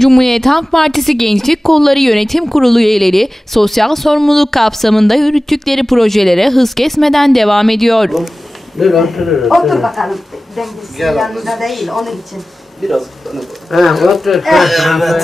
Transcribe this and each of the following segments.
Cumhuriyet Halk Partisi Gençlik Kolları Yönetim Kurulu üyeleri sosyal sorumluluk kapsamında yürüttükleri projelere hız kesmeden devam ediyor. Dur otur. Bakalım. Dengesi Gel yanında değil onun için. Biraz. Ha, otur.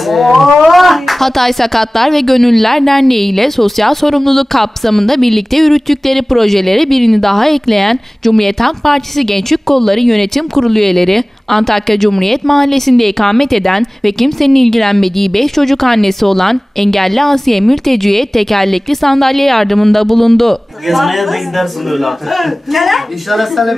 Oh! Hatay Sakatlar ve Gönüllüler Derneği ile sosyal sorumluluk kapsamında birlikte yürüttükleri projelere birini daha ekleyen Cumhuriyet Halk Partisi Gençlik Kolları Yönetim Kurulu üyeleri Antakya Cumhuriyet Mahallesi'nde ikamet eden ve kimsenin ilgilenmediği 5 çocuk annesi olan engelli Asiye Mülteci'ye tekerlekli sandalye yardımında bulundu. Gezmeye de gidersin öyle artık. Neler? İnşallah seninle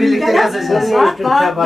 birlikte gezeceğiz.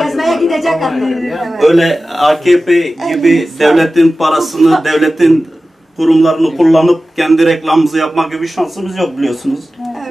Gezmeye gidecek artık. Evet. Öyle AKP gibi devletin parasını, devletin kurumlarını kullanıp kendi reklamımızı yapmak gibi şansımız yok biliyorsunuz.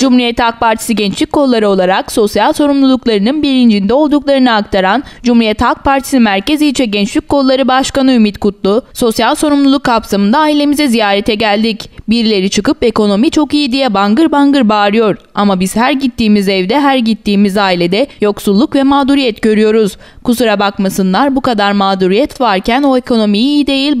Cumhuriyet Halk Partisi Gençlik Kolları olarak sosyal sorumluluklarının bilincinde olduklarını aktaran Cumhuriyet Halk Partisi Merkez İlçe Gençlik Kolları Başkanı Ümit Kutlu, sosyal sorumluluk kapsamında ailemize ziyarete geldik. Birileri çıkıp ekonomi çok iyi diye bangır bangır bağırıyor. Ama biz her gittiğimiz evde, her gittiğimiz ailede yoksulluk ve mağduriyet görüyoruz. Kusura bakmasınlar bu kadar mağduriyet varken o ekonomi iyi değil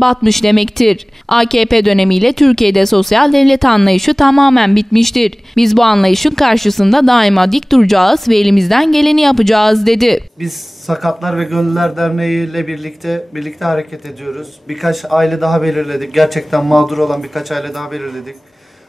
batmış demektir. AKP dönemiyle Türkiye'de sosyal devlet anlayışı tamamen bitmiştir. Biz bu anlayışın karşısında daima dik duracağız ve elimizden geleni yapacağız dedi. Biz Sakatlar ve Gönüllüler Derneği ile birlikte birlikte hareket ediyoruz. Birkaç aile daha belirledik. Gerçekten mağdur olan birkaç aile daha belirledik.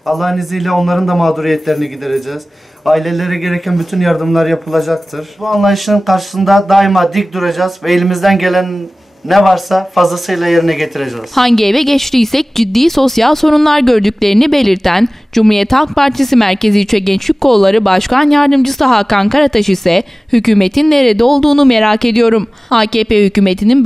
Allah'ın izniyle onların da mağduriyetlerini gidereceğiz. Ailelere gereken bütün yardımlar yapılacaktır. Bu anlayışın karşısında daima dik duracağız ve elimizden gelen ne varsa fazlasıyla yerine getireceğiz. Hangi eve geçtiysek ciddi sosyal sorunlar gördüklerini belirten Cumhuriyet Halk Partisi Merkez İlçe Gençlik Kolları Başkan Yardımcısı Hakan Karataş ise hükümetin nerede olduğunu merak ediyorum. AKP hükümetinin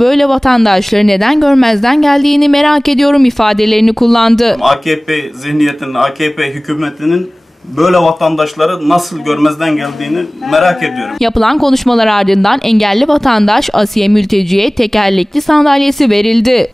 böyle vatandaşları neden görmezden geldiğini merak ediyorum ifadelerini kullandı. AKP zihniyetinin, AKP hükümetinin böyle vatandaşları nasıl görmezden geldiğini merak ediyorum. Yapılan konuşmalar ardından engelli vatandaş Asiye Mülteci'ye tekerlekli sandalyesi verildi.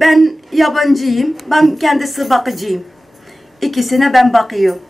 Ben yabancıyım. Ben kendisi bakıcıyım. İkisine ben bakıyorum.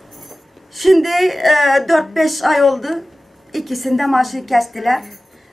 Şimdi e, 4-5 ay oldu. İkisinde maaşı kestiler.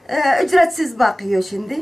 E, ücretsiz bakıyor şimdi.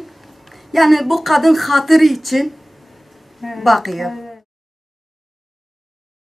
Yani bu kadın hatırı için bakıyor.